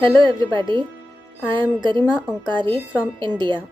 Hello everybody, I am Garima Onkari from India.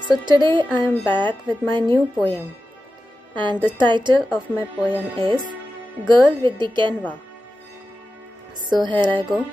So today I am back with my new poem and the title of my poem is Girl with the Canvas. So here I go.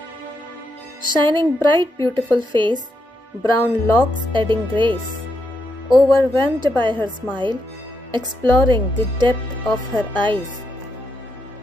Shining bright beautiful face, brown locks adding grace, overwhelmed by her smile, exploring the depth of her eyes.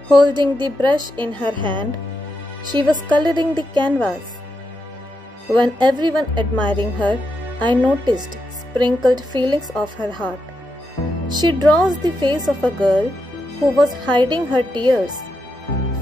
Holding the brush in her hand, she was coloring the canvas. When everyone admiring her, I noticed sprinkled feelings of her heart. She draws the face of a girl who was hiding her tears,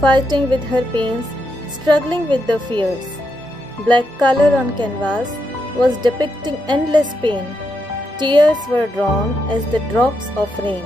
fighting with her pains, struggling with the fears. Black color on canvas was depicting endless pain. Tears were drawn as the drops of rain.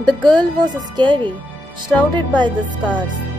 The girl was scary, shrouded by the scars.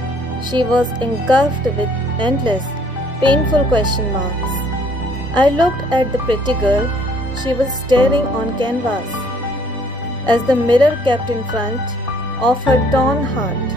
She was engulfed with endless, painful question marks. I looked at the pretty girl. She was staring on canvas as the mirror kept in front of her torn heart.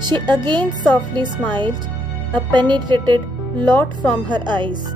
She again softly smiled, a penetrated lot from her eyes.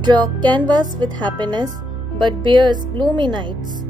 Draw canvas with happiness, but bears gloomy nights.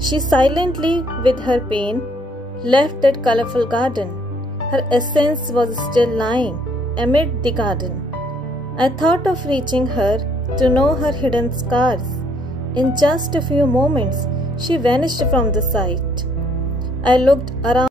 She silently, with her pain, left that colorful garden her essence was still lying amid the garden. I thought of reaching her to know her hidden scars. In just a few moments, she vanished from the sight. I looked around.